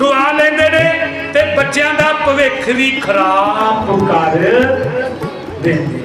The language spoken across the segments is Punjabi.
ਗਵਾ ਲੈਂਦੇ ਨੇ ਤੇ ਬੱਚਿਆਂ ਦਾ ਭਵਿੱਖ ਵੀ ਖਰਾਬ ਕਰ ਦਿੰਦੇ।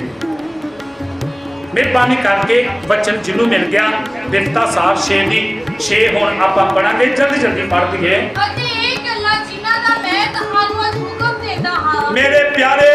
ਮਿਹਰਬਾਨੀ ਕਰਕੇ ਵਚਨ ਜਿਹਨੂੰ ਮਿਲ ਗਿਆ ਬਿਰਤਾ ਸਾਹਿਬ ਛੇ ਦੀ 6 ਹੁਣ ਆਪਾਂ ਪੜਾਂਗੇ ਜਲਦੀ ਜਲਦੀ ਪੜ੍ਹ ਦਈਏ ਅਤੇ ਇਹ ਗੱਲਾਂ ਜਿਨ੍ਹਾਂ ਦਾ ਮੈਂ ਤੁਹਾਨੂੰ ਅੱਜ ਹੁਕਮ ਦਿੰਦਾ ਹਾਂ ਮੇਰੇ ਪਿਆਰੇ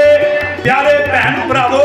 ਪਿਆਰੇ ਭੈਣ ਭਰਾਵੋ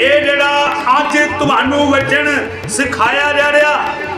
ਇਹ ਜਿਹੜਾ ਅੱਜ ਤੁਹਾਨੂੰ ਵਚਨ ਸਿਖਾਇਆ ਜਾ ਰਿਹਾ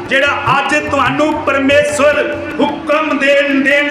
ਜਿਹੜਾ ਅੱਜ ਤੁਹਾਨੂੰ ਪਰਮੇਸ਼ਵਰ ਹੁਕਮ ਦੇਣ ਦੇਣ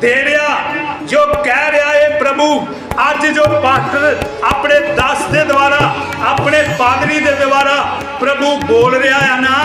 ਦੇ ਰਿਹਾ ਜੋ ਕਹਿ ਰਿਹਾ ਹੈ ਪ੍ਰਭੂ ਅੱਜ ਜੋ ਪਾਸਟਰ ਆਪਣੇ ਦਾਸ ਦੇ ਦੁਆਰਾ ਆਪਣੇ ਪਾਦਰੀ ਦੇ ਦੁਆਰਾ ਪ੍ਰਭੂ ਬੋਲ ਰਿਹਾ ਹੈ ਨਾ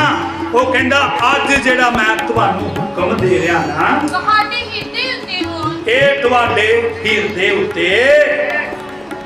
ਉਹ ਕਹਿੰਦਾ ਅੱਜ ਜਿਹੜਾ ਮੈਂ ਤੁਹਾਨੂੰ ਹੁਕਮ ਦੇ ਰਿਹਾ ਨਾ ਤੁਹਾਡੇ ਹਿਰਦੇ ਉੱਤੇ ਹੋਣ। ਇਹ ਤੁਹਾਡੇ ਹਿਰਦੇ ਉੱਤੇ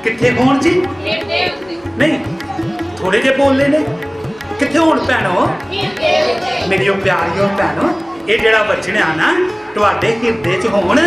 ਕਿੱਥੇ ਹੋਣ ਜੀ? ਹਿਰਦੇ ਉੱਤੇ। ਨਹੀਂ ਥੋੜੇ ਜਿਹੇ ਬੋਲੇ ਨੇ। ਕਿੱਥੇ ਹੋਣ ਭੈਣੋ? ਹਿਰਦੇ ਉੱਤੇ। ਮੇਰੀਓ ਪਿਆਰੀਓ ਭੈਣੋ ਇਹ ਜਿਹੜਾ ਵਚਨ ਆ ਨਾ ਤੁਹਾਡੇ ਹਿਰਦੇ 'ਚ ਹੋਣ।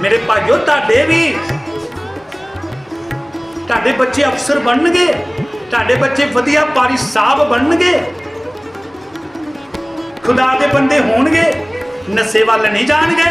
ਮੇਰੇ ਭਾਈਓ, ਤੁਹਾਡੇ ਵੀ। ਤੁਹਾਡੇ ਬੱਚੇ ਅਫਸਰ ਬਣਨਗੇ। ਤੁਹਾਡੇ ਬੱਚੇ ਵਧੀਆ ਪਾਰੀ ਸਾਹਿਬ ਬਣਨਗੇ। ਖੁਦਾ ਦੇ ਬੰਦੇ ਹੋਣਗੇ। ਨਸ਼ੇ ਵੱਲ ਨਹੀਂ ਜਾਣਗੇ।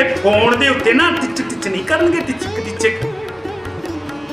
ਇਹ ਫੋਨ ਦੇ ਉੱਤੇ ਨਾ ਟਿਚ ਟਿਚ ਨਹੀਂ ਕਰਨਗੇ ਟਿਚਕ ਟਿਚਕ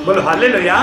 ਬੋਲੋ, ਹਾਲੇਲੂਇਆ।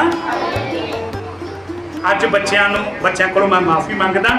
ਅੱਜ ਬੱਚਿਆਂ ਨੂੰ, ਬੱਚਿਆਂ ਕੋਲੋਂ ਮੈਂ ਮਾਫੀ ਮੰਗਦਾ।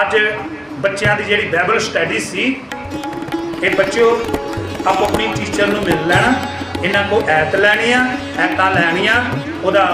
ਅੱਜ ਬੱਚਿਆਂ ਦੀ ਜਿਹੜੀ ਬਾਈਬਲ ਸਟੱਡੀ ਸੀ ਇਹ ਬੱਚਿਓ, ਆਪੋ ਆਪਣੀ ਟੀਚਰ ਨੂੰ ਮਿਲ ਲੈਣਾ, ਇਹਨਾਂ ਕੋ ਐਤ ਲੈਣੀ ਆ, ਐਤਾਂ ਲੈਣੀਆਂ, ਉਹਦਾ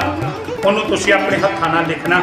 ਉਹਨੂੰ ਤੁਸੀਂ ਆਪਣੇ ਹੱਥਾਂ ਨਾਲ ਲਿਖਣਾ।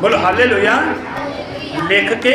ਬੋਲੋ ਹਾਲੇਲੂਇਆ ਲਿਖ ਕੇ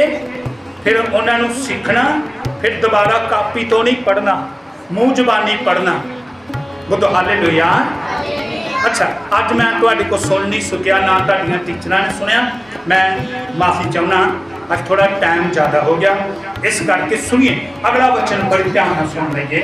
ਫਿਰ ਉਹਨਾਂ ਨੂੰ ਸਿੱਖਣਾ, ਫਿਰ ਦੁਬਾਰਾ ਕਾਪੀ ਤੋਂ ਨਹੀਂ ਪੜਨਾ ਮੂੰਹ ਜ਼ਬਾਨੀ ਪੜਨਾ ਬੋਲੋ ਹਾਲੇਲੂਇਆ ਅੱਛਾ, ਅੱਜ ਮੈਂ ਤੁਹਾਡੇ ਕੋਲ ਸੁਣ ਨਹੀਂ ਸਕਿਆ, ਨਾ ਤੁਹਾਡੀਆਂ ਟੀਚਰਾਂ ਨੇ ਸੁਣਿਆ। ਮੈਂ ਮਾਫੀ ਚਾਹੁੰਦਾ। ਅੱਜ ਥੋੜਾ ਟਾਈਮ ਜ਼ਿਆਦਾ ਹੋ ਗਿਆ। ਇਸ ਕਰਕੇ ਸੁਣੀਏ ਅਗਲਾ ਵਚਨ ਬੜੀ ਧਿਆਨ ਨਾਲ ਸੁਣ ਲਈਏ।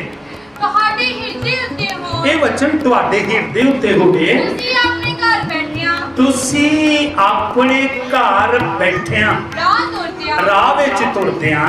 ਤੁਹਾਡੇ ਹਿਰਦੇ ਉੱਤੇ ਹੋਣ ਇਹ ਵਚਨ ਤੁਹਾਡੇ ਹਿਰਦੇ ਉੱਤੇ ਹੋਵੇ ਤੁਸੀਂ ਆਪਣੇ ਘਰ ਬੈਠਿਆਂ। ਤੁਸੀਂ ਆਪਣੇ ਘਰ ਬੈਠਿਆਂ। ਰਾਹ ਤੁਰਦਿਆਂ ਰਾਹ ਵਿੱਚ ਤੁਰਦਿਆਂ।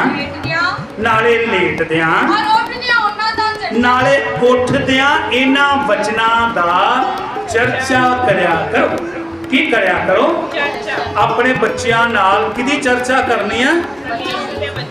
ਨਾਲੇ ਲੇਟਦਿਆਂ। ਔਰ ਉੱਠਦਿਆਂ ਉਹਨਾਂ ਦਾ ਚਰਚਾ। ਨਾਲੇ ਉੱਠਦਿਆਂ ਇਹਨਾਂ ਵਚਨਾਂ ਦਾ ਚਰਚਾ ਕਰਿਆ ਕਰੋ। ਕੀ ਕਰਿਆ ਕਰੋ? ਆਪਣੇ ਬੱਚਿਆਂ ਨਾਲ ਕਿਹਦੀ ਚਰਚਾ ਕਰਨੀ ਆ?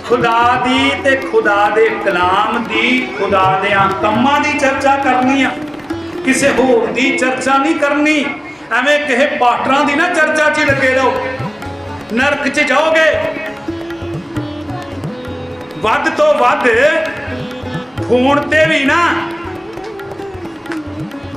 ਖੁਦਾ ਦੀ ਤੇ ਖੁਦਾ ਦੇ ਕਲਾਮ ਦੀ ਖੁਦਾ ਦੇ ਕੰਮਾਂ ਦੀ ਚਰਚਾ ਕਰਨੀ ਆ। ਕਿਸੇ ਹੋਰ ਦੀ ਚਰਚਾ ਨਹੀਂ ਕਰਨੀ। ਐਵੇਂ ਕਿਸੇ ਪਾਸਟਰਾਂ ਦੀ ਨਾ ਚਰਚਾ 'ਚ ਲੱਗੇ ਰਹੋ। ਨਰਕ 'ਚ ਜਾਓਗੇ। ਵੱਧ ਤੋਂ ਵੱਧ ਫੋਨ ਤੇ ਵੀ ਨਾ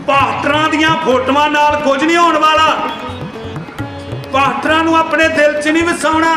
ਪਾਸਟਰਾਂ ਦੀਆਂ ਫੋਟੋਆਂ ਨਾਲ ਕੁਝ ਨਹੀਂ ਹੋਣ ਵਾਲਾ। ਪਾਸਟਰਾਂ ਨੂੰ ਆਪਣੇ ਦਿਲ 'ਚ ਨਹੀਂ ਵਸਾਉਣਾ।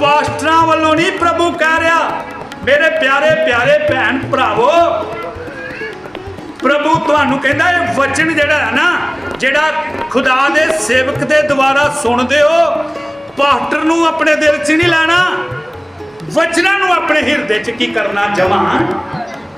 ਪਾਸਟਰਾਂ ਵੱਲੋਂ ਨਹੀਂ ਪ੍ਰਭੂ ਕਹਿ ਰਿਹਾ। ਮੇਰੇ ਪਿਆਰੇ ਪਿਆਰੇ ਭੈਣ ਭਰਾਵੋ, ਪ੍ਰਭੂ ਤੁਹਾਨੂੰ ਕਹਿੰਦਾ ਇਹ ਵਚਨ ਜਿਹੜਾ ਹੈ ਨਾ, ਜਿਹੜਾ ਖੁਦਾ ਦੇ ਸੇਵਕ ਦੇ ਦੁਆਰਾ ਸੁਣਦੇ ਹੋ, ਪਾਸਟਰ ਨੂੰ ਆਪਣੇ ਦਿਲ 'ਚ ਨਹੀਂ ਲੈਣਾ। ਵਚਨਾਂ ਨੂੰ ਆਪਣੇ ਹਿਰਦੇ 'ਚ ਕੀ ਕਰਨਾ ਜਮਾ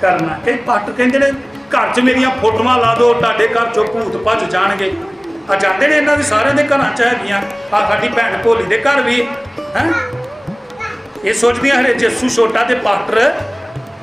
ਕਰਨਾ। ਕਈ ਪਾਸਟਰ ਕਹਿੰਦੇ ਨੇ, ਘਰ 'ਚ ਮੇਰੀਆਂ ਫੋਟੋਆਂ ਲਾ ਦਿਓ, ਤੁਹਾਡੇ ਘਰ 'ਚੋਂ ਭੂਤ ਭੱਜ ਜਾਣਗੇ। ਆ ਜਾਂਦੇ ਨੇ ਇਹਨਾਂ ਦੇ ਸਾਰਿਆਂ ਦੇ ਘਰਾਂ 'ਚ ਹੈਗੀਆਂ। ਆ ਸਾਡੀ ਭੈਣ ਭੋਲੀ ਦੇ ਘਰ ਵੀ, ਹੈ? ਇਹ ਸੋਚਦੀਆਂ ਹਰੇ ਜੱਸੂ ਛੋਟਾ ਤੇ ਪਾਸਟਰ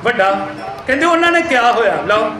ਵੱਡਾ। ਕਹਿੰਦੇ ਉਹਨਾਂ ਨੇ ਕਿਹਾ ਹੋਇਆ? ਲਓ,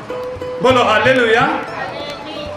ਬੋਲੋ, ਹਾਲੇਲੂਇਆ।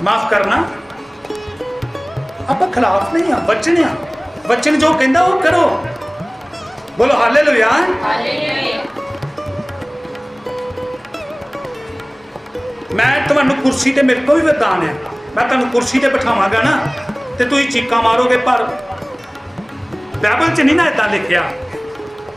ਮਾਫ ਕਰਨਾ। ਆਪਾਂ ਖਿਲਾਫ ਨਹੀਂ ਆ, ਬਚਨ ਆ। ਬਚਨ ਜੋ ਕਹਿੰਦਾ ਉਹ ਕਰੋ। ਬੋਲੋ, ਹਾਲੇਲੂਇਆ। ਮੈਂ ਤੁਹਾਨੂੰ ਕੁਰਸੀ ਤੇ ਮੇਰੇ ਕੋਲ ਵੀ ਵਰਦਾਨ ਹੈ। ਮੈਂ ਤੁਹਾਨੂੰ ਕੁਰਸੀ ਤੇ ਬਿਠਾਵਾਂਗਾ ਨਾ ਤੇ ਤੁਸੀਂ ਚੀਕਾਂ ਮਾਰੋਗੇ ਪਰ ਬਾਈਬਲ 'ਚ ਨਹੀਂ ਨਾ ਇਦਾਂ ਲਿਖਿਆ।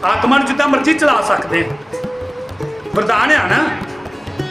ਆਤਮਾ ਨੂੰ ਜਿੱਦਾਂ ਮਰਜ਼ੀ ਚਲਾ ਸਕਦੇ। ਵਰਦਾਨ ਆ ਨਾ।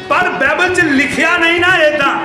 ਪਰ ਬਾਈਬਲ 'ਚ ਲਿਖਿਆ ਨਹੀਂ ਨਾ ਇਦਾਂ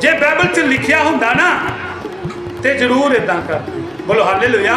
ਜੇ ਬਾਈਬਲ 'ਚ ਲਿਖਿਆ ਹੁੰਦਾ ਨਾ ਤੇ ਜ਼ਰੂਰ ਇਦਾਂ ਕਰਦੇ ਬੋਲੋ ਹਾਲੇਲੂਇਆ।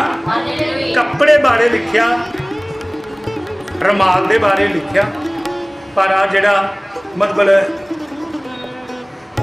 ਕੱਪੜੇ ਬਾਰੇ ਲਿਖਿਆ ਰਮਾਲ ਦੇ ਬਾਰੇ ਲਿਖਿਆ ਪਰ ਆ ਜਿਹੜਾ ਮਤਲਬ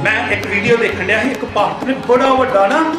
ਮੈਂ ਇੱਕ ਵੀਡੀਓ ਦੇਖਣ ਡਿਆ ਸੀ, ਇੱਕ ਭਾਰਤ ਨੇ ਬੜਾ ਵੱਡਾ ਨਾ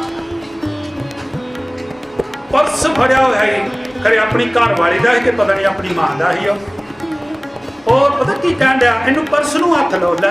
ਪਰਸ ਫੜਿਆ ਹੋਇਆ ਹੈ ਖਰੇ ਆਪਣੀ ਘਰ ਵਾਲੀ ਦਾ ਹੈ ਕਿ ਪਤਾ ਨਹੀਂ ਆਪਣੀ ਮਾਂ ਦਾ ਹੀ ਉਹ। ਪਤਾ ਕੀ ਕਹਿਣ ਡਿਆ? ਇਹਨੂੰ ਪਰਸ ਨੂੰ ਹੱਥ ਲਾਓ, ਲੈ।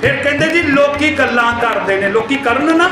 ਫਿਰ ਕਹਿੰਦੇ ਜੀ, ਲੋਕੀ ਗੱਲਾਂ ਕਰਦੇ ਨੇ। ਲੋਕੀ ਕਰਨ ਨਾ,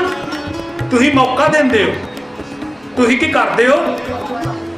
ਤੁਸੀਂ ਮੌਕਾ ਦਿੰਦੇ ਹੋ। ਤੁਸੀਂ ਕੀ ਕਰਦੇ ਹੋ?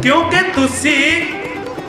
ਕਿਉਂਕਿ ਤੁਸੀਂ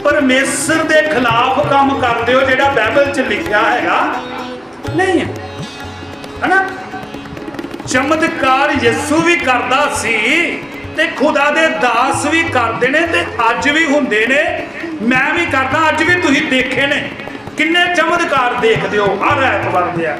ਪਰਮੇਸ਼ਰ ਦੇ ਖਿਲਾਫ ਕੰਮ ਕਰਦੇ ਹੋ, ਜਿਹੜਾ ਬਾਈਬਲ 'ਚ ਲਿਖਿਆ ਹੈਗਾ। ਨਹੀਂ ਹੈ। ਹਨਾ? ਚਮਤਕਾਰ ਯਿਸੂ ਵੀ ਕਰਦਾ ਸੀ ਤੇ ਖੁਦਾ ਦੇ ਦਾਸ ਵੀ ਕਰਦੇ ਨੇ ਤੇ ਅੱਜ ਵੀ ਹੁੰਦੇ ਨੇ। ਮੈਂ ਵੀ ਕਰਦਾ ਅੱਜ ਵੀ ਤੁਸੀਂ ਦੇਖੇ ਨੇ। ਕਿੰਨੇ ਚਮਤਕਾਰ ਦੇਖਦੇ ਹੋ ਹਰ ਐਤਵਾਰ ਦੇ ਆ।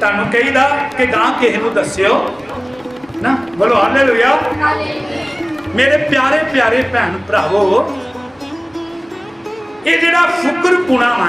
ਤੁਹਾਨੂੰ ਕਹੀਦਾ ਕਿ ਗਾਂ ਕਿਸੇ ਨੂੰ ਦੱਸਿਓ ਨਾ? ਬੋਲੋ ਹਾਲੇਲੂਇਆ। ਮੇਰੇ ਪਿਆਰੇ ਪਿਆਰੇ ਭੈਣ ਭਰਾਵੋ ਇਹ ਜਿਹੜਾ ਫੁਕਰ ਪੁਣਾ ਵਾ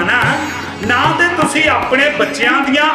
ਨਾ ਤੇ ਤੁਸੀਂ ਆਪਣੇ ਬੱਚਿਆਂ ਦੀਆਂ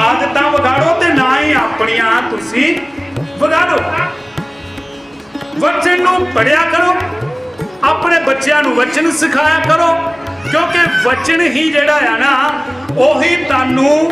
ਆਦਤਾਂ ਵਿਗਾੜੋ ਤੇ ਨਾ ਹੀ ਆਪਣੀਆਂ ਤੁਸੀਂ ਵਿਗਾੜੋ। ਵਚਨ ਨੂੰ ਪੜਿਆ ਕਰੋ, ਆਪਣੇ ਬੱਚਿਆਂ ਨੂੰ ਵਚਨ ਸਿਖਾਇਆ ਕਰੋ, ਕਿਉਂਕਿ ਵਚਨ ਹੀ ਜਿਹੜਾ ਆ ਨਾ, ਉਹੀ ਤੁਹਾਨੂੰ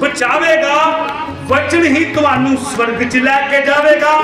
ਬਚਾਵੇਗਾ, ਵਚਨ ਹੀ ਤੁਹਾਨੂੰ ਸਵਰਗ 'ਚ ਲੈ ਕੇ ਜਾਵੇਗਾ,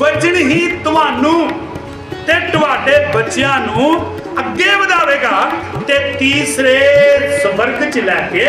ਵਚਨ ਹੀ ਤੁਹਾਨੂੰ ਤੇ ਤੁਹਾਡੇ ਬੱਚਿਆਂ ਨੂੰ ਅੱਗੇ ਵਧਾਵੇਗਾ ਤੇ ਤੀਸਰੇ ਸਵਰਗ 'ਚ ਲੈ ਕੇ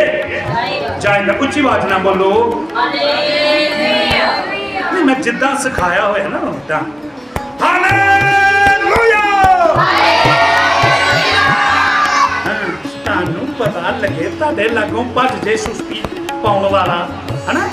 ਜਾਏਗਾ ਉੱਚੀ ਆਵਾਜ਼ ਨਾਲ ਬੋਲੋ। ਨਹੀਂ ਮੈਂ ਜਿੱਦਾਂ ਸਿਖਾਇਆ ਹੋਇਆ ਨਾ ਉਦਾਂ। ਪਤਾ ਲੱਗੇ ਭੱਜ ਜੇ ਸੁਸਤੀ ਪਾਉਣ ਵਾਲਾ ਹਨਾ?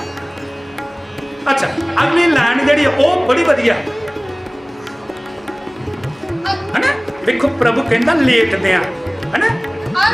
ਅੱਛਾ ਅਗਲੀ ਲਾਈਨ ਜਿਹੜੀ ਉਹ ਬੜੀ ਵਧੀਆ। ਹਨਾ? ਵੇਖੋ ਪ੍ਰਭੂ ਕਹਿੰਦਾ ਲੇਟਦੇ ਆ ਹਨਾ?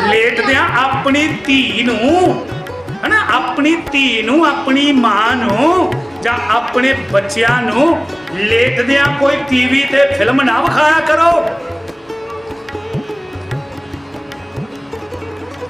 ਲੇਟਦਿਆਂ ਆਪਣੀ ਧੀ ਨੂੰ। ਹਨਾ? ਆਪਣੀ ਧੀ ਨੂੰ, ਆਪਣੀ ਮਾਂ ਨੂੰ ਜਾਂ ਆਪਣੇ ਬੱਚਿਆਂ ਨੂੰ ਲੇਟਦਿਆਂ ਆ ਕੋਈ ਟੀਵੀ ਤੇ ਫਿਲਮ ਨਾ ਵਿਖਾਇਆ ਕਰੋ।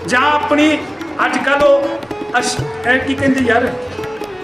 ਜਾਂ ਆਪਣੀ ਅੱਜ ਕੱਲ ਉਹ ਅਸ਼- ਕੀ ਕਹਿੰਦੇ ਯਾਰ?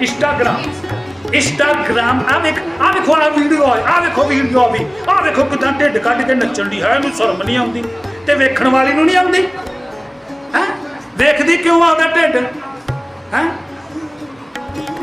ਇੰਸਟਾਗ੍ਰਾਮ ਇੰਸਟਾਗ੍ਰਾਮ ਆ ਵੇਖ ਆ ਵੇਖੋ ਆ ਵੀਡੀਓ ਆ ਵੇਖੋ ਵੀਡੀਓ ਆ ਵੀ। ਆ ਵੇਖੋ ਕਿਦਾਂ ਢਿੱਡ ਕੱਢ ਕੇ ਨੱਚਣ ਦੀ। ਹੈ ਇਹਨੂੰ ਸ਼ਰਮ ਨਹੀਂ ਆਉਂਦੀ। ਤੇ ਵੇਖਣ ਵਾਲੀ ਨੂੰ ਨਹੀਂ ਆਉਂਦੀ? ਹੈ? ਵੇਖਦੀ ਕਿਉਂ ਆਉਂਦਾ ਢਿੱਡ? ਹੈ?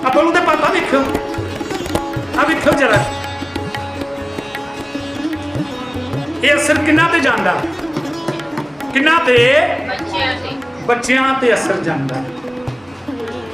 ਆਪਾਂ ਨੂੰ ਤੇ ਪਾਪਾ ਵੇਖੋ ਆ ਵੇਖੋ ਜਰਾ। ਇਹ ਅਸਰ ਕਿੰਨਾ ਤੇ ਜਾਂਦਾ? ਕਿੰਨਾ ਤੇ? ਬੱਚਿਆਂ ਤੇ। ਅਸਰ ਜਾਂਦਾ।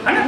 ਹੈਨਾ?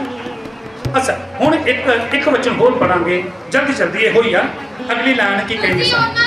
ਅੱਛਾ ਹੁਣ ਇੱਕ ਇੱਕ ਵਚਨ ਹੋਰ ਪੜਾਂਗੇ ਜਲਦੀ ਜਲਦੀ ਇਹੋ ਹੀ ਆ। ਅਗਲੀ ਲਾਈਨ ਕੀ ਕਹਿੰਦੀ ਸਨ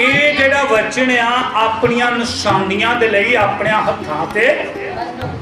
ਇਹ ਜਿਹੜਾ ਵਚਨ ਆ, ਆਪਣੀਆਂ ਨਿਸ਼ਾਨੀਆਂ ਦੇ ਲਈ ਆਪਣੇ ਹੱਥਾਂ ਤੇ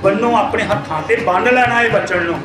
ਬੰਨੋ, ਆਪਣੇ ਹੱਥਾਂ ਤੇ ਬੰਨ ਲੈਣਾ ਇਹ ਵਚਨ ਨੂੰ।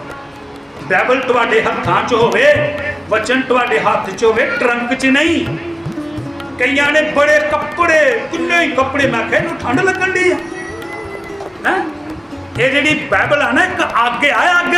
ਬਾਈਬਲ ਤੁਹਾਡੇ ਹੱਥਾਂ 'ਚ ਹੋਵੇ, ਵਚਨ ਤੁਹਾਡੇ ਹੱਥ 'ਚ ਹੋਵੇ, ਟਰੰਕ 'ਚ ਨਹੀਂ। ਕਈਆਂ ਨੇ ਬੜੇ ਕੱਪੜੇ, ਕਿੰਨੇ ਹੀ ਕੱਪੜੇ, ਮੈਂ ਕਿਹਾ ਇਹਨੂੰ ਠੰਡ ਲੱਗਣ ਦੀ ਹੈ ਹੈਂ? ਇਹ ਜਿਹੜੀ ਬਾਈਬਲ ਆ ਨਾ, ਇੱਕ ਅੱਗ ਆ, ਅੱਗ।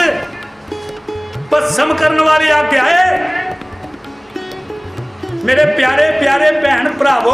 ਭਸਮ ਕਰਨ ਵਾਲੀ ਅੱਗ ਆਏ ਮੇਰੇ ਪਿਆਰੇ ਪਿਆਰੇ ਭੈਣ ਭਰਾਵੋ,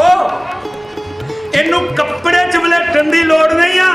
ਇਹਨੂੰ ਕੱਪੜੇ 'ਚ ਵਲੇਟਣ ਦੀ ਲੋੜ ਨਹੀਂ ਆ।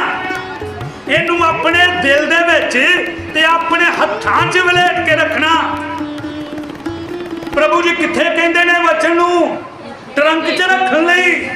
ਇਹਨੂੰ ਆਪਣੇ ਦਿਲ ਦੇ ਵਿੱਚ ਤੇ ਆਪਣੇ ਹੱਥਾਂ 'ਚ ਵਲੇਟ ਕੇ ਰੱਖਣਾ। ਪ੍ਰਭੂ ਜੀ ਕਿੱਥੇ ਕਹਿੰਦੇ ਨੇ ਵਚਨ ਨੂੰ? ਟਰੰਕ 'ਚ ਰੱਖਣ ਲਈ।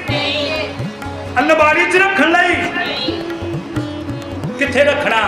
ਅਲਮਾਰੀ 'ਚ ਰੱਖਣ ਲਈ। ਕਿੱਥੇ ਰੱਖਣਾ?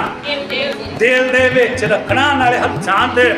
ਦਿਲ ਦੇ ਵਿੱਚ ਰੱਖਣਾ, ਨਾਲੇ ਹੱਥਾਂ ਤੇ।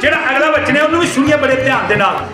ਜਿਹੜਾ ਅਗਲਾ ਵਚਨ ਹੈ, ਉਹਨੂੰ ਵੀ ਸੁਣੀਏ ਬੜੇ ਧਿਆਨ ਦੇ ਨਾਲ।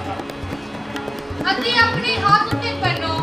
ਅਤੇ ਆਪਣੇ ਹੱਥ ਉੱਤੇ ਬੰਨੋ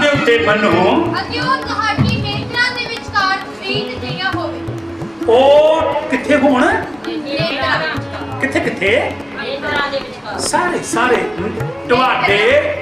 ਦੇ ਉੱਤੇ ਬੰਨੋ। ਅਤੇ ਉਹ ਤੁਹਾਡੀ ਨੇਤਰਾਂ ਦੇ ਵਿਚਕਾਰ ਬੀਤ ਜਿਹਾ ਹੋਵੇ। ਉਹ ਕਿੱਥੇ ਹੋਣ? ਨੇਤਰਾਂ ਕਿੱਥੇ? ਕਿੱਥੇ ਸਾਰੇ ਸਾਰੇ। ਤੁਹਾਡੇ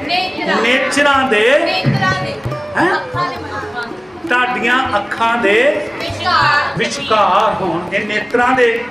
ਨੇਤਰਾਂ ਨੇਚਰਾਂ ਦੇ। ਨੇਤਰਾਂ ਦੇ। ਹੈਂ? ਤੁਹਾਡੀਆਂ ਅੱਖਾਂ ਦੇ ਵਿਚਕਾਰ। ਵਿਚਕਾਰ ਹੋਣ। ਇਹ ਨੇਤਰਾਂ ਦੇ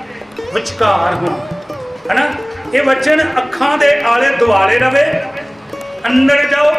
ਵਿਚਕਾਰ ਹੋਣ। ਹਨਾ? ਇਹ ਵਚਨ ਅੱਖਾਂ ਦੇ ਆਲੇ ਦੁਆਲੇ ਰਵੇ ਅੰਦਰ ਜਾਓ।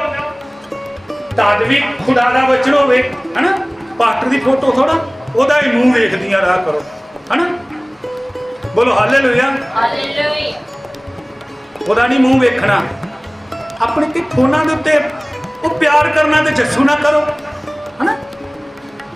ਤਦ ਵੀ ਖੁਦਾ ਦਾ ਵਚਨ ਹੋਵੇ ਹਨਾ? ਪਾਸਟਰ ਦੀ ਫੋਟੋ ਥੋੜਾ ਉਹਦਾ ਹੀ ਮੂੰਹ ਵੇਖਦੀਆਂ ਰਹਾ ਕਰੋ ਹਨਾ? ਬੋਲੋ ਹਾਲੇਲੂਇਆ। ਉਹਦਾ ਨਹੀਂ ਮੂੰਹ ਵੇਖਣਾ। ਆਪਣੇ ਤੇ ਫੋਨਾਂ ਦੇ ਉੱਤੇ ਉਹ ਪਿਆਰ ਕਰਨਾ ਤੇ ਜੱਸੂ ਨਾ ਕਰੋ ਹਨਾ?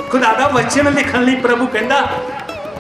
ਖੁਦਾ ਦਾ ਵਚਨ ਲਿਖਣ ਲਈ ਪ੍ਰਭੂ ਕਹਿੰਦਾ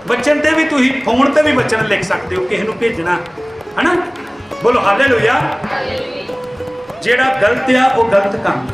ਵਚਨ ਤੇ ਵੀ ਤੁਸੀਂ ਫੋਨ ਤੇ ਵੀ ਵਚਨ ਲਿਖ ਸਕਦੇ ਹੋ ਕਿਸੇ ਨੂੰ ਭੇਜਣਾ। ਹਨਾ? ਬੋਲੋ ਹਾਲੇਲੂਇਆ ਜਿਹੜਾ ਗਲਤ ਆ, ਉਹ ਗਲਤ ਕੰਮ।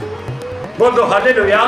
ਬੋਲੋ ਹਾਲੇਲੂਇਆ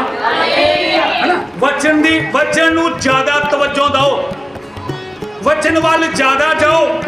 ਹਨਾ? ਵਚਨ ਦੀ, ਵਚਨ ਨੂੰ ਜ਼ਿਆਦਾ ਤਵੱਜੋ ਦਿਓ। ਵਚਨ ਵੱਲ ਜ਼ਿਆਦਾ ਜਾਓ।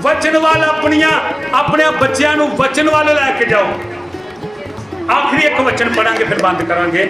ਵਚਨ ਵੱਲ ਆਪਣੀਆਂ, ਆਪਣੇ ਬੱਚਿਆਂ ਨੂੰ ਵਚਨ ਵੱਲ ਲੈ ਕੇ ਜਾਓ। ਆਖਰੀ ਇੱਕ ਵਚਨ ਪੜਾਂਗੇ ਫਿਰ ਬੰਦ ਕਰਾਂਗੇ।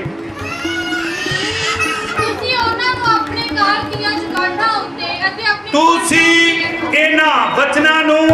ਤੁਸੀਂ ਉਹਨਾਂ ਨੂੰ ਆਪਣੇ ਘਰ ਦੀਆਂ ਜਗਾੜਾਂ ਤੁਸੀਂ ਇਹਨਾਂ ਵਚਨਾਂ ਨੂੰ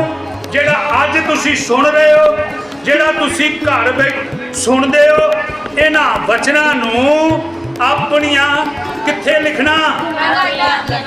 ਜਿਹੜਾ ਅੱਜ ਤੁਸੀਂ ਸੁਣ ਰਹੇ ਹੋ, ਜਿਹੜਾ ਤੁਸੀਂ ਘਰ ਵਿੱਚ ਸੁਣਦੇ ਹੋ, ਇਹਨਾਂ ਵਚਨਾਂ ਨੂੰ ਆਪਣੀਆਂ ਕਿੱਥੇ ਲਿਖਣਾ?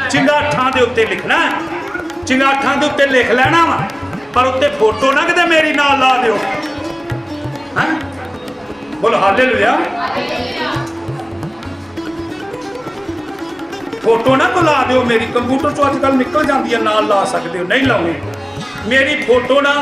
ਚਿੰਗਾਠਾਂ ਦੇ ਉੱਤੇ ਲਿਖਣਾ। ਚਿੰਗਾਠਾਂ ਦੇ ਉੱਤੇ ਲਿਖ ਲੈਣਾ ਵਾ, ਪਰ ਉੱਤੇ ਫੋਟੋ ਨਾ ਕਿਤੇ ਮੇਰੀ ਨਾਲ ਲਾ ਦਿਓ। ਹਾਂ? ਬੋਲ, ਹਾਲੇਲੂਇਆ। ਫੋਟੋ ਨਾ ਬੁਲਾ ਦਿਓ ਮੇਰੀ, ਕੰਪਿਊਟਰ ਚੋਂ ਅੱਜ ਕੱਲ ਨਿਕਲ ਜਾਂਦੀ ਹੈ ਨਾਲ ਲਾ ਸਕਦੇ ਹੋ, ਨਹੀਂ ਲਾਉਣੀ। ਮੇਰੀ ਫੋਟੋ ਨਾ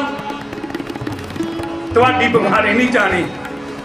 ਤੁਹਾਡੀ ਬਿਮਾਰੀ ਨਹੀਂ ਜਾਣੀ।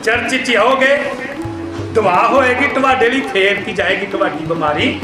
ਚਰਚ 'ਚ ਆਓਗੇ ਦੁਆ ਹੋਏਗੀ, ਤੁਹਾਡੇ ਲਈ ਫੇਰ ਕੀ ਜਾਏਗੀ ਤੁਹਾਡੀ ਬਿਮਾਰੀ?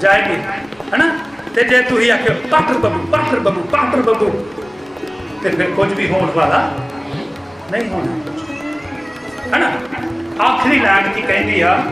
ਜਾਏਗੀ, ਹੈਨਾ? ਤੇ ਜੇ ਤੁਸੀਂ ਆਖਿਓ ਪਾਟਰ ਬੱਬੂ ਪਾਟਰ ਬੱਬੂ ਪਾਟਰ ਬੱਬੂ, ਤੇ ਫਿਰ ਕੁਝ ਵੀ ਹੋਣ ਵਾਲਾ ਨਹੀਂ ਹੋਣਾ। ਕੁਝ ਹੈਨਾ? ਆਖਰੀ ਲਾਈਨ ਕੀ ਕਹਿੰਦੀ ਆ?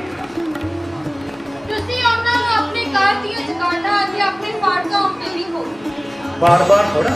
ਦੀਆਂ ਅਤੇ ਆਪਣੇ ਫਾਟਕਾਂ ਉੱਤੇ ਬਾਰ-ਬਾਰ ਥੋੜਾ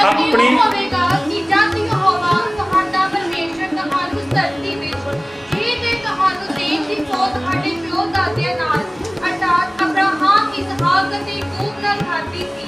ਆਪਣੀ ਆਪਣੀ- ਹੋਵੇਗਾ ਕਿ ਜਦ ਯਹੋਵਾ ਤੁਹਾਡਾ ਪਰਮੇਸ਼ਰ ਤੁਹਾਨੂੰ ਧਰਤੀ ਵਿੱਚ। ਜੀ ਤੇ ਤੁਹਾਨੂੰ ਦੇਸ਼ ਦੀ ਸੋ ਤੁਹਾਡੇ ਪਿਓ ਦਾਦਿਆਂ ਨਾਲ ਅਰਥਾਤ ਅਬਰਾਹਮ ਇਸਹਾਕ ਅਤੇ ਯਾਕੂਬ ਨਾਲ ਖਾਦੀ ਸੀ।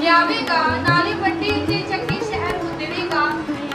ਲਿਆਵੇਗਾ ਨਾਲੇ ਵੱਡੇ ਤੇ ਚੰਗੇ ਸ਼ਹਿਰ ਨੂੰ ਦੇਵੇਗਾ।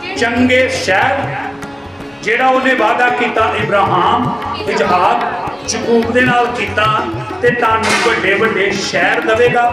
ਜਿਹੜੇ ਚੰਗੇ ਸ਼ਹਿਰ ਜਿਹੜਾ ਉਹਨੇ ਵਾਅਦਾ ਕੀਤਾ ਇਬਰਾਹਿਮ ਇਜਹਾਕ ਯਕੂਬ ਦੇ ਨਾਲ ਕੀਤਾ ਤੇ ਤੁਹਾਨੂੰ ਵੱਡੇ ਵੱਡੇ ਸ਼ਹਿਰ ਦੇਵੇਗਾ,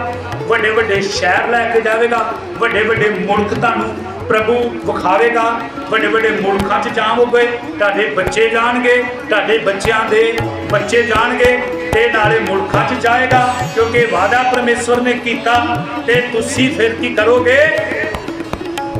ਵੱਡੇ ਵੱਡੇ ਸ਼ਹਿਰ ਲੈ ਕੇ ਜਾਵੇਗਾ, ਵੱਡੇ ਵੱਡੇ ਮੁਲਕ ਤੁਹਾਨੂੰ ਪ੍ਰਭੂ ਵਿਖਾਵੇਗਾ, ਵੱਡੇ ਵੱਡੇ ਮੁਲਕਾਂ 'ਚ ਜਾਵੋਗੇ, ਤੁਹਾਡੇ ਬੱਚੇ ਜਾਣਗੇ, ਤੁਹਾਡੇ ਬੱਚਿਆਂ ਦੇ ਬੱਚੇ ਜਾਣਗੇ ਤੇ ਨਾਲੇ ਮੁਲਕਾਂ 'ਚ ਜਾਏਗਾ, ਕਿਉਂਕਿ ਵਾਅਦਾ ਪਰਮੇਸ਼ਵਰ ਨੇ ਕੀਤਾ ਤੇ ਤੁਸੀਂ ਫਿਰ ਕੀ ਕਰੋਗੇ?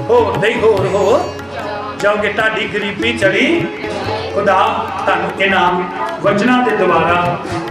ਹੋਰ ਨਹੀਂ, ਹੋਰ ਹੋ ਜਾਓਗੇ, ਤੁਹਾਡੀ ਗਰੀਬੀ ਚਲੀ। ਖੁਦਾ ਤੁਹਾਨੂੰ ਇਨਾਮ ਵਚਨਾਂ ਦੇ ਦੁਆਰਾ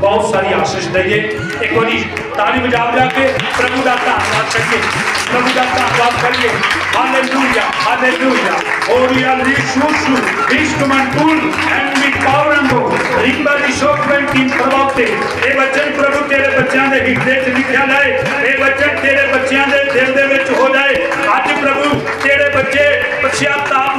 ਬਹੁਤ ਸਾਰੀ ਆਸ਼ੀਸ਼ ਦਈਏ ਇੱਕ ਵਾਰੀ ਤਾਲੀ ਵਜਾ ਵਜਾ ਕੇ ਪ੍ਰਭੂ ਦਾ ਧੰਨਵਾਦ ਕਰੀਏ ਪ੍ਰਭੂ ਦਾ ਧੰਨਵਾਦ ਕਰੀਏ ਹਾਲੇਲੂਇਆ ਹਾਲੇਲੂਇਆ ਓਰੀਆ ਲੀਸ਼ੂਸ਼ੂ ਇਸ਼ਕਮੰਟੂਲ ਐਂਡ ਮੀ ਪਾਵਰੰਗੋ ਰਿੰਬਾ ਦੀ ਸ਼ੋਕ ਬੈਂਕਿੰਗ ਪ੍ਰਭਾਵ ਤੇ ਇਹ ਵਚਨ ਪ੍ਰਭੂ ਤੇਰੇ ਬੱਚਿਆਂ ਦੇ ਹਿਰਦੇ 'ਚ ਲਿਖਿਆ ਜਾਏ ਇਹ ਵਚਨ ਤੇਰੇ ਬੱਚਿਆਂ ਦੇ ਦਿਲ ਦੇ ਵਿੱਚ ਹੋ ਜਾਏ ਅੱਜ ਪ੍ਰਭੂ ਤੇਰੇ ਬੱਚੇ ਪਛਿਆਤਾਪ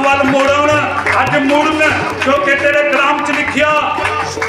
ਵੱਲ ਮੋੜਨ ਅੱਜ ਮੁੜਨ ਕਿਉਂਕਿ ਤੇਰੇ ਕਲਾਮ 'ਚ ਲਿਖਿਆ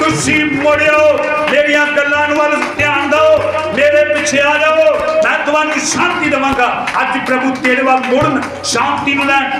ਤੁਸੀਂ ਮੁੜਿਓ, ਮੇਰੀਆਂ ਗੱਲਾਂ ਨੂੰ ਵੱਲ ਧਿਆਨ ਦਿਓ, ਮੇਰੇ ਪਿੱਛੇ ਆ ਜਾਓ ਮੈਂ ਤੁਹਾਨੂੰ ਸ਼ਾਂਤੀ ਦੇਵਾਂਗਾ। ਅੱਜ ਪ੍ਰਭੂ ਤੇਰੇ ਵੱਲ ਮੁੜਨ, ਸ਼ਾਂਤੀ ਨੂੰ ਲੈਣ